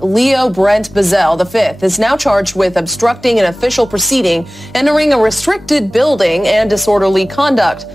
Leo Brent Bazell V is now charged with obstructing an official proceeding, entering a restricted building, and disorderly conduct.